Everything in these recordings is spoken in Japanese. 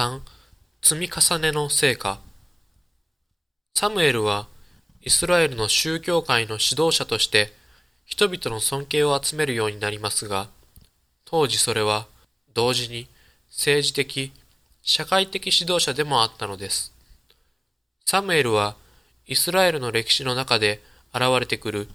3. 積み重ねの成果サムエルはイスラエルの宗教界の指導者として人々の尊敬を集めるようになりますが、当時それは同時に政治的、社会的指導者でもあったのです。サムエルはイスラエルの歴史の中で現れてくる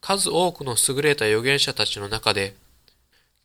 数多くの優れた預言者たちの中で、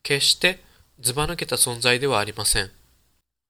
決してずば抜けた存在ではありません。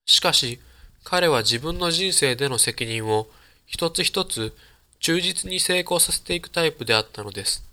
しかし、彼は自分の人生での責任を一つ一つ忠実に成功させていくタイプであったのです。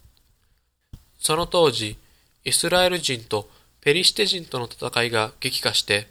その当時、イスラエル人とペリシテ人との戦いが激化して、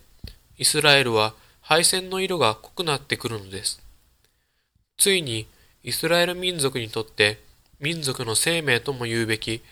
イスラエルは敗戦の色が濃くなってくるのです。ついに、イスラエル民族にとって民族の生命とも言うべき、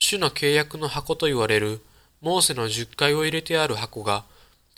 主の契約の箱と言われるモーセの十回を入れてある箱が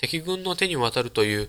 敵軍の手に渡るという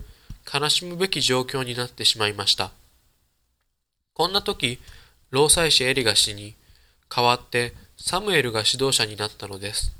悲しむべき状況になってしまいました。こんな時、労災師エリが死に、代わってサムエルが指導者になったのです。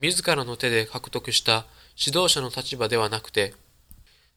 自らの手で獲得した指導者の立場ではなくて、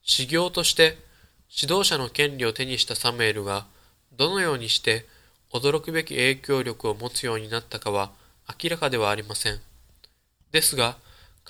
修行として指導者の権利を手にしたサムエルが、どのようにして驚くべき影響力を持つようになったかは明らかではありません。ですが、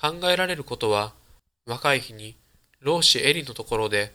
考えられることは、若い日に老子エリのところで、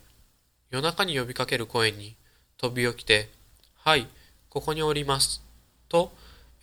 夜中に呼びかける声に飛び起きて、はい、ここにおります。と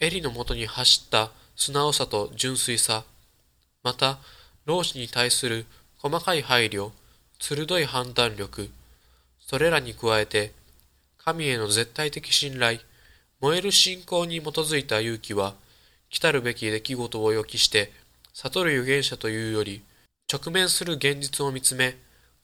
エリのもとに走った素直さと純粋さ、また、老子に対する細かい配慮、鋭い判断力、それらに加えて、神への絶対的信頼、燃える信仰に基づいた勇気は、来たるべき出来事を予期して、悟る預言者というより、直面する現実を見つめ、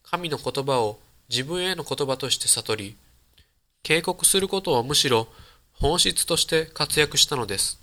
神の言葉を自分への言葉として悟り、警告することをむしろ本質として活躍したのです。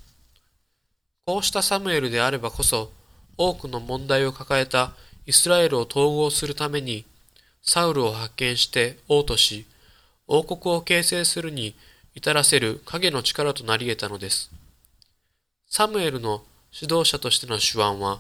こうしたサムエルであればこそ、多くの問題を抱えたイスラエルを統合するために、サウルを発見して王とし、王国を形成するに至らせる影の力となり得たのです。サムエルの指導者としての手腕は、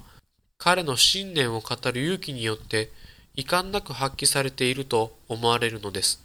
彼の信念を語る勇気によって遺憾なく発揮されていると思われるのです。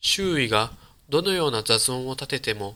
周囲がどのような雑音を立てても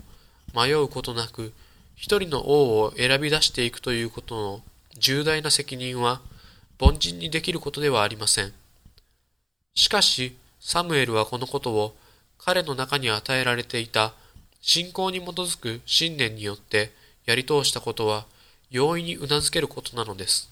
迷うことなく一人の王を選び出していくということの重大な責任は凡人にできることではありません。しかし、サムエルはこのことを彼の中に与えられていた信仰に基づく信念によってやり通したことは容易に頷けることなのです。